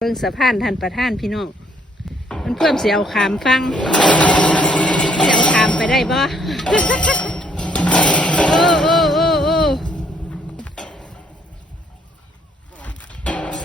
เบิ่งสะพานท่านประธานพี่น้องมันเพิ่มเสียวขามฟังเสียวขามไปได้บ่โอ้โอ้โอ้โอ้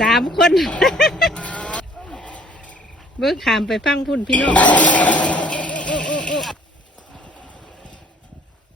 สามคน เบิ่งขามไปฟังพุ่นพี่น้องโอ้โอ้โอ้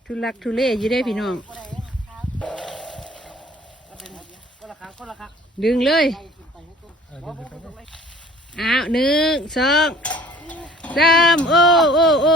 ทุลักทุเลอยู่ได้พี่น้องดึงเลย อ้าวหนึ่งสองสามโอ้โอ้โอ้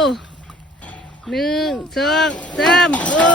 หนึ่งสองสามโอ้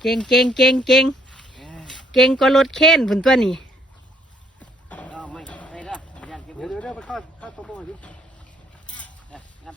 เก่งเก่งเก่งเก่งเก่งก็รถเข็นผุนตัวนี้เดี๋ยวเดี๋ยวเดี๋ยวไปข้าข้าตัวโม่ดิงัด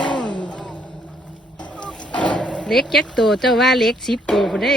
อืม เล็กจักโตเจ้าว่าเล็กสิบโตพุ่นได้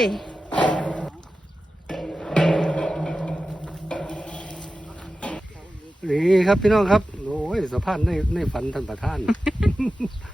นี่ครับพี่น้องครับ โอ้ยสะพานในในฝันท่านประธาน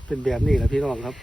เป็นแบบนี้แหละพี่น้องครับ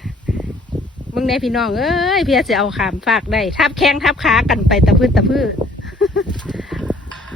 มึงในพี่น้องเอ้ยเพี่จะเอาขามฝากได้ ทับแข้งทับขากันไปตะพื้นตะพื้น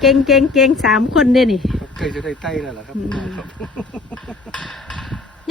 เก่งเก่งเก่งสามคนเนี่ยนี่ครับเคยจะได้ไต้แล้วล่ะครับพี่น้องครับ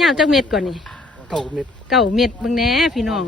ยาวจักเม็ดก่อนนี่ เก่าเม็ดเก้าเม็ดมึงแหน่พี่น้อง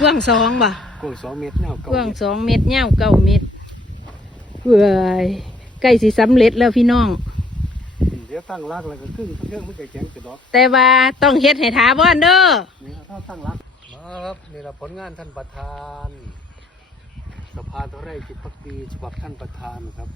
กว้างสองบ่กว้างสองเม็ดเนาะกเก่าว้างเม็ดสองเม็ดยาวเก้าเม็ดเว้ยใกล้สิสำเร็จแล้วพี่น้อง เดี๋ยวตั้งรักแล้วก็ขึ้นเครื่องมันจะแข็งกระดอกแต่ว่าต้องเฮ็ดให้ถาวรเด้อนี่ครับถ้าตั้งรักมาครับนี่แหละผลงานท่านประธาน สภาทไร่จิตพักดีฉบับท่านประธานครับ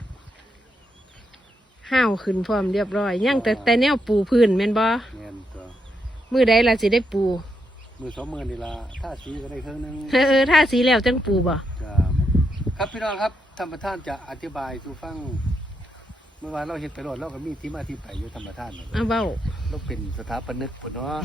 ห้าวขึ้นพร้อมเรียบร้อยยังแต่แต่แนวปูพื้นแม่นบ่เงินตัวมือใดล่ะสิได้ปู มือสองมือนี่ละถ้าสีก็ได้เครื่องหนึงเออถ้าสีแล้วจังปูบ่ครับครับพี่น้องครับท่านประธานจะอธิบายสู่ฟังเมื่อวานเราเห็นไปรถเราก็มีที่มาที่ไปอยู่ธรรมทานเอาเว้าเราเป็นสถาปนิกปุ่นเนาะ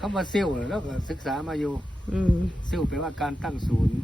คำว่าเซลล์เนี่ยเราก็ศึกษามาอยู่อืมเซลล์แปลว่าการตั้งศูนย์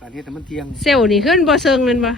การเฮ็ดให้มันเที่ยงเซลล์นี่ขึ้นบ่เซิงแม่นบ่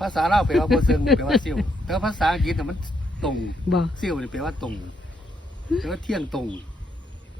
ภาษาเราวแปลว่าโพเซิงแปลว่าเซลล์แต่ว่าภาษาอังกฤษน่ะมันตรงบ่เซลล์นี่แปลว่าตรงแปลว่าเที่ยงตรง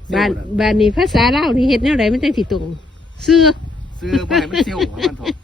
เซลบ้านล์น่ะบ้านนี้ภาษาลาวนี่เฮ็ดแนวใดมันจังสิตรงเสื้อซื้อบ่ให้มันเซลล์มันเถอะ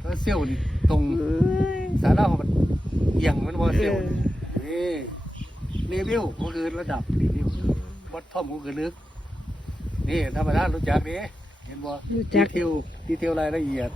เพราะเซลล์นี่ตรงภาษาเราวมันเอียงมันว่าเซลล์นี่เลเวลก็คือระดับเลเวลวัดท่อมก็คือลึก นี่ธรรมดารู้จักนี่เห็นบ่รู้จัก ดีเทลดีเทลรายละเอียด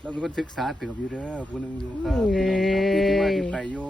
เราเป็นคนศึกษาเติบอยู่เด้อผู้หนึงอยู่ครับเอ้พี่น้องครับที่ที่ยมาที่ไปอยู่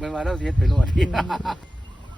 มันมาเราเสียไปโลด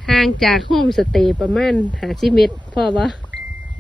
ห่างจากโฮมสเตย์ประมาณ50เมตรพอบ่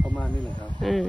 ประมาณนี้แหละครับอ่า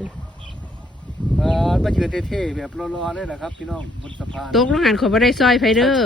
เอ่อมายืนเท่ๆแบบรอๆเลยแหละครับ พี่น้องบนสะพานตกลงหันขอยบ่ได้ซอยไผเด้อ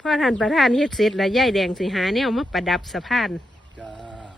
พ่อท่านประธานเฮ็ดเสร็จแล้วยายแดงสิหาแนวมาประดับสะพาน จ้า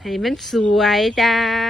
ให้มันสวยจ้าสวัส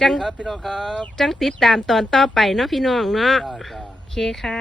จังดีครับพี่น้องครับ จังติดตามตอนต่อไปเนาะพี่น้องเนาะจ้าจ้าโอเคค่ะ